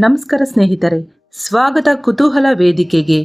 ನಮಸ್ಕಾರ ಸ್ನೇಹಿತರೆ, ಸ್ವಾಗತ ಕುತೂಹಲ ವೇದಿಕೆಗೆ.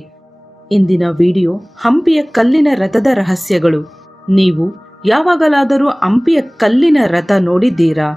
ಇಂದಿನ ವಿಡಿಯೋ ಹಂಪಿಯ ಕಲ್ಲಿನ ರಥದ ರಹಸ್ಯಗಳು. ನೀವು ಯಾವಾಗಲಾದರೂ ಹಂಪಿಯ ಕಲ್ಲಿನ ರಥ ನೋಡಿದ್ದೀರಾ?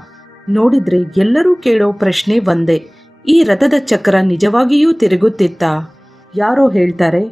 ನೋಡಿದ್ರೆ ಎಲ್ಲರೂ ಕೇಳೋ ಪ್ರಶ್ನೆ ಒಂದೇ, ಈ ರಥದ ಚಕ್ರ ನಿಜವಾಗಿಯೂ ತಿರುಗುತ್ತಿತ್ತಾ? ಯಾರೋ ಹೇಳ್ತಾರೆ,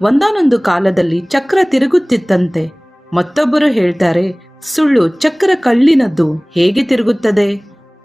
ಒಂದಾನೊಂದು ಕಾಲದಲ್ಲಿ ಚಕ್ರ ತಿರುಗುತ್ತಿತ್ತಂತೆ. ಮತ್ತೊಬ್ಬರು ಹೇಳ್ತಾರೆ, ಸುಳ್ಳು, ಚಕ್ರ ಕಳ್ಳಿನದ್ದು ಹೇಗೆ ತಿರುಗುತ್ತದೆ?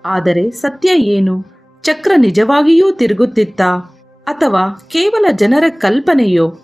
ಆದರೆ ಸತ್ಯ ಏನು? ಚಕ್ರ ನಿಜವಾಗಿಯೂ ತಿರುಗುತ್ತಿತ್ತಾ ಅಥವಾ ಕೇವಲ ಜನರ ಕಲ್ಪನೆಯೋ?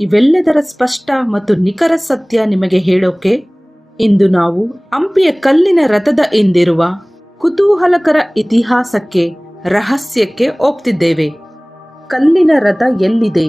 ಇವೆಲ್ಲದರ ಸ್ಪಷ್ಟ ಮತ್ತು ನಿಖರ ಸತ್ಯ ನಿಮಗೆ ಹೇಳೋಕೆ ಇಂದು ನಾವು ಹಂಪಿಯ ಕಲ್ಲಿನ ರಥದ ಹಿಂದಿರುವ ಕುತೂಹಲಕರ ಇತಿಹಾಸಕ್ಕೆ, ರಹಸ್ಯಕ್ಕೆ ಹೋಗ್ತಿದ್ದೇವೆ. ಕಲ್ಲಿನ ರಥ ಎಲ್ಲಿದೆ?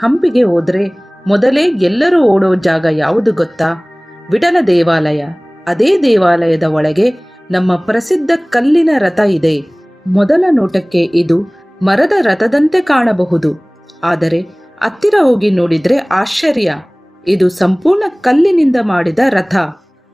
ಹಂಪಿಗೆ ಹೋದ್ರೆ ಮೊದಲೇ ಎಲ್ಲರೂ ಓಡೋ ಜಾಗ ಯಾವುದು ಗೊತ್ತಾ? ವಿಠಲ ದೇವಾಲಯ. ಅದೇ ದೇವಾಲಯದ ಒಳಗೆ ನಮ್ಮ ಪ್ರಸಿದ್ಧ ಕಲ್ಲಿನ ರಥ ಇದೆ. ಮೊದಲ ನೋಟಕ್ಕೆ ಇದು ಮರದ ರಥದಂತೆ ಕಾಣಬಹುದು. ಆದರೆ ಹತ್ತಿರ ಹೋಗಿ ನೋಡಿದರೆ ಆಶ್ಚರ್ಯ. ಇದು ಸಂಪೂರ್ಣ ಕಲ್ಲಿನಿಂದ ಮಾಡಿದ ರಥ.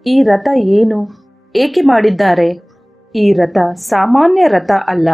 ಈ ರಥ ಏನು? ಏಕೆ ಮಾಡಿದ್ದಾರೆ? ಈ ರಥ ಸಾಮಾನ್ಯ ರಥ ಅಲ್ಲ.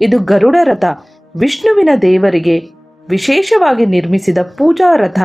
ಇದು ಗರುಡ ರಥ. ವಿಷ್ಣುವಿನ ದೇವರಿಗೆ ವಿಶೇಷವಾಗಿ ನಿರ್ಮಿಸಿದ ಪೂಜಾ ರಥ.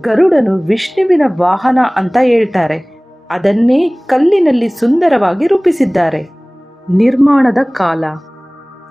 ಗರುಡನು ವಿಷ್ಣುವಿನ ವಾಹನ ಅಂತ ಹೇಳ್ತಾರೆ. ಅದನ್ನೇ ಕಲ್ಲಿನಲ್ಲಿ ಸುಂದರವಾಗಿ ರೂಪಿಸಿದ್ದಾರೆ. ನಿರ್ಮಾಣದ ಕಾಲ.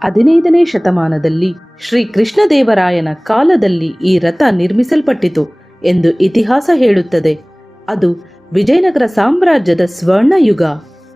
ಹದಿನೈದನೇ ಶತಮಾನದಲ್ಲಿ ಶ್ರೀ ಕೃಷ್ಣದೇವರಾಯನ ಕಾಲದಲ್ಲಿ ಈ ರಥ ನಿರ್ಮಿಸಲ್ಪಟ್ಟಿತು ಎಂದು ಇತಿಹಾಸ ಹೇಳುತ್ತದೆ. ಅದು ವಿಜಯನಗರ ಸಾಮ್ರಾಜ್ಯದ ಸ್ವರ್ಣಯುಗ.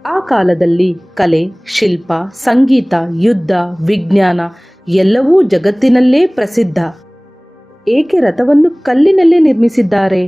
ಆ ಕಾಲದಲ್ಲಿ ಕಲೆ, ಶಿಲ್ಪ, ಸಂಗೀತ, ಯುದ್ಧ, ವಿಜ್ಞಾನ ಎಲ್ಲವೂ ಜಗತ್ತಿನಲ್ಲೇ ಪ್ರಸಿದ್ಧ. ಏಕೆ ರಥವನ್ನು ಕಲ್ಲಿನಲ್ಲೇ ನಿರ್ಮಿಸಿದ್ದಾರೆ?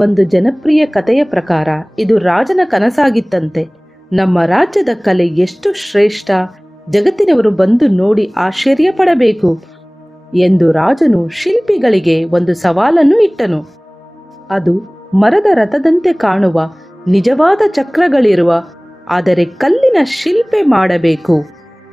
ಒಂದು ಜನಪ್ರಿಯ ಕಥೆಯ ಪ್ರಕಾರ ಇದು ರಾಜನ ಕನಸಾಗಿತ್ತಂತೆ. ನಮ್ಮ ರಾಜ್ಯದ ಕಲೆ ಎಷ್ಟು ಶ್ರೇಷ್ಠ ಜಗತ್ತಿನವರು ಬಂದು ನೋಡಿ ಆಶ್ಚರ್ಯ ಪಡಬೇಕು ಎಂದು ರಾಜನು ಶಿಲ್ಪಿಗಳಿಗೆ ಒಂದು ಸವಾಲನ್ನು ಇಟ್ಟನು. ಅದು ಮರದ ರಥದಂತೆ ಕಾಣುವ ನಿಜವಾದ ಚಕ್ರಗಳಿರುವ, ಆದರೆ ಕಲ್ಲಿನ ಶಿಲ್ಪೆ ಮಾಡಬೇಕು.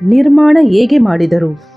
ನಿರ್ಮಾಣ ಹೇಗೆ ಮಾಡಿದರು?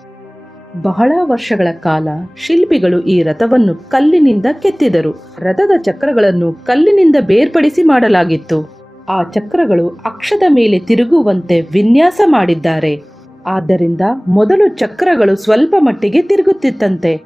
ಬಹಳ ವರ್ಷಗಳ ಕಾಲ ಶಿಲ್ಪಿಗಳು ಈ ರಥವನ್ನು ಕಲ್ಲಿನಿಂದ ಕೆತ್ತಿದರು. ರಥದ ಚಕ್ರಗಳನ್ನು ಕಲ್ಲಿನಿಂದ ಬೇರ್ಪಡಿಸಿ ಮಾಡಲಾಗಿತ್ತು. ಆ ಚಕ್ರಗಳು ಅಕ್ಷದ ಮೇಲೆ ತಿರುಗುವಂತೆ ವಿನ್ಯಾಸ ಮಾಡಿದ್ದಾರೆ. ಆದ್ದರಿಂದ ಮೊದಲು ಚಕ್ರಗಳು ಸ್ವಲ್ಪ ಮಟ್ಟಿಗೆ ತಿರುಗುತ್ತಿತ್ತಂತೆ.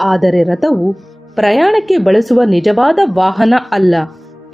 ಆದರೆ ರಥವು ಪ್ರಯಾಣಕ್ಕೆ ಬಳಸುವ ನಿಜವಾದ ವಾಹನ ಅಲ್ಲ.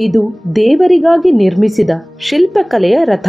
ಇದು ದೇವರಿಗಾಗಿ ನಿರ್ಮಿಸಿದ ಶಿಲ್ಪಕಲೆಯ ರಥ.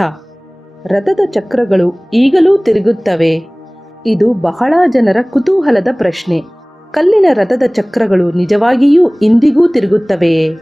ರಥದ ಚಕ್ರಗಳು ಈಗಲೂ ತಿರುಗುತ್ತವೆ. ಇದು ಬಹಳ ಜನರ ಕುತೂಹಲದ ಪ್ರಶ್ನೆ. ಕಲ್ಲಿನ ರಥದ ಚಕ್ರಗಳು ನಿಜವಾಗಿಯೂ ಇಂದಿಗೂ ತಿರುಗುತ್ತವೆಯೇ?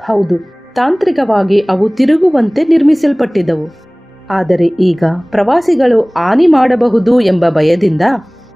ಹೌದು ತಾಂತ್ರಿಕವಾಗಿ ಅವು ತಿರುಗುವಂತೆ ನಿರ್ಮಿಸಲ್ಪಟ್ಟಿದ್ದವು. ಆದರೆ ಈಗ ಪ್ರವಾಸಿಗಳು ಹಾನಿ ಮಾಡಬಹುದು ಎಂಬ ಭಯದಿಂದ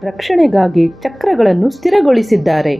ರಕ್ಷಣೆಗಾಗಿ ಚಕ್ರಗಳನ್ನು ಸ್ಥಿರಗೊಳಿಸಿದ್ದಾರೆ.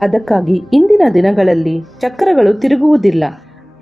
ಅದಕ್ಕಾಗಿ ಇಂದಿನ ದಿನಗಳಲ್ಲಿ ಚಕ್ರಗಳು ತಿರುಗುವುದಿಲ್ಲ,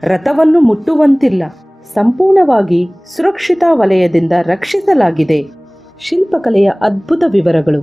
ರಥವನ್ನು ಮುಟ್ಟುವಂತಿಲ್ಲ, ಸಂಪೂರ್ಣವಾಗಿ ಸುರಕ್ಷಿತ ವಲಯದಿಂದ ರಕ್ಷಿಸಲಾಗಿದೆ. ಶಿಲ್ಪಕಲೆಯ ಅದ್ಭುತ ವಿವರಗಳು.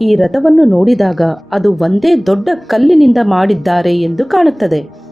ಈ ರಥವನ್ನು ನೋಡಿದಾಗ ಅದು ಒಂದೇ ದೊಡ್ಡ ಕಲ್ಲಿನಿಂದ ಮಾಡಿದ್ದಾರೆ ಎಂದು ಕಾಣುತ್ತದೆ.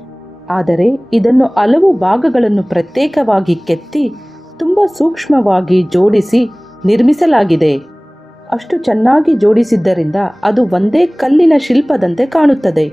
ಆದರೆ ಇದನ್ನು ಹಲವು ಭಾಗಗಳನ್ನು ಪ್ರತ್ಯೇಕವಾಗಿ ಕೆತ್ತಿ ತುಂಬ ಸೂಕ್ಷ್ಮವಾಗಿ ಜೋಡಿಸಿ ನಿರ್ಮಿಸಲಾಗಿದೆ. ಅಷ್ಟು ಚೆನ್ನಾಗಿ ಜೋಡಿಸಿದ್ದರಿಂದ ಅದು ಒಂದೇ ಕಲ್ಲಿನ ಶಿಲ್ಪದಂತೆ ಕಾಣುತ್ತದೆ.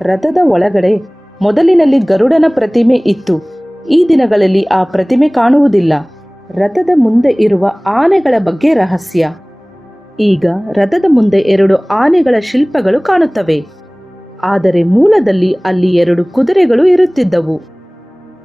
ರಥದ ಒಳಗಡೆ ಮೊದಲಿನಲ್ಲಿ ಗರುಡನ ಪ್ರತಿಮೆ ಇತ್ತು. ಈ ದಿನಗಳಲ್ಲಿ ಆ ಪ್ರತಿಮೆ ಕಾಣುವುದಿಲ್ಲ. ರಥದ ಮುಂದೆ ಇರುವ ಆನೆಗಳ ಬಗ್ಗೆ ರಹಸ್ಯ. ಈಗ ರಥದ ಮುಂದೆ ಎರಡು ಆನೆಗಳ ಶಿಲ್ಪಗಳು ಕಾಣುತ್ತವೆ. ಆದರೆ ಮೂಲದಲ್ಲಿ ಅಲ್ಲಿ ಎರಡು ಕುದುರೆಗಳು ಇರುತ್ತಿದ್ದವು.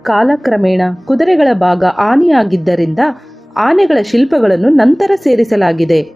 ಕಾಲಕ್ರಮೇಣ ಕುದುರೆಗಳ ಭಾಗ ಆನೆಯಾಗಿದ್ದರಿಂದ ಆನೆಗಳ ಶಿಲ್ಪಗಳನ್ನು ನಂತರ ಸೇರಿಸಲಾಗಿದೆ.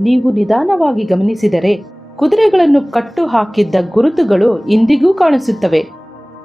ನೀವು ನಿಧಾನವಾಗಿ ಗಮನಿಸಿದರೆ ಕುದುರೆಗಳನ್ನು ಕಟ್ಟು ಹಾಕಿದ್ದ ಗುರುತುಗಳು ಇಂದಿಗೂ ಕಾಣಿಸುತ್ತವೆ.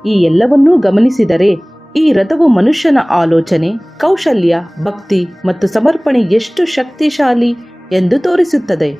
ಈ ಎಲ್ಲವನ್ನೂ ಗಮನಿಸಿದರೆ ಈ ರಥವು ಮನುಷ್ಯನ ಆಲೋಚನೆ, ಕೌಶಲ್ಯ, ಭಕ್ತಿ ಮತ್ತು ಸಮರ್ಪಣೆ ಎಷ್ಟು ಶಕ್ತಿಶಾಲಿ ಎಂದು ತೋರಿಸುತ್ತದೆ.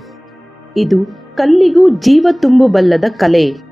ಇದು ಕಲ್ಲಿಗೂ ಜೀವ ತುಂಬಬಲ್ಲದ ಕಲೆ.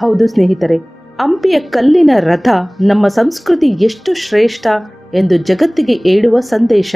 ಹೌದು ಸ್ನೇಹಿತರೆ, ಹಂಪಿಯ ಕಲ್ಲಿನ ರಥ ನಮ್ಮ ಸಂಸ್ಕೃತಿ ಎಷ್ಟು ಶ್ರೇಷ್ಠ ಎಂದು ಜಗತ್ತಿಗೆ ಹೇಳುವ ಸಂದೇಶ.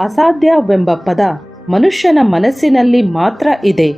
ಅಸಾಧ್ಯವೆಂಬ ಪದ ಮನುಷ್ಯನ ಮನಸ್ಸಿನಲ್ಲಿ ಮಾತ್ರ ಇದೆ.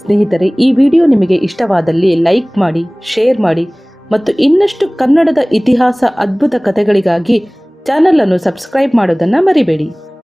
ಸ್ನೇಹಿತರೆ, ಈ ವಿಡಿಯೋ ನಿಮಗೆ ಇಷ್ಟವಾದಲ್ಲಿ ಲೈಕ್ ಮಾಡಿ, ಶೇರ್ ಮಾಡಿ ಮತ್ತು ಇನ್ನಷ್ಟು ಕನ್ನಡದ ಇತಿಹಾಸ ಅದ್ಭುತ ಕಥೆಗಳಿಗಾಗಿ ಚಾನಲನ್ನು ಸಬ್ಸ್ಕ್ರೈಬ್ ಮಾಡೋದನ್ನು ಮರಿಬೇಡಿ.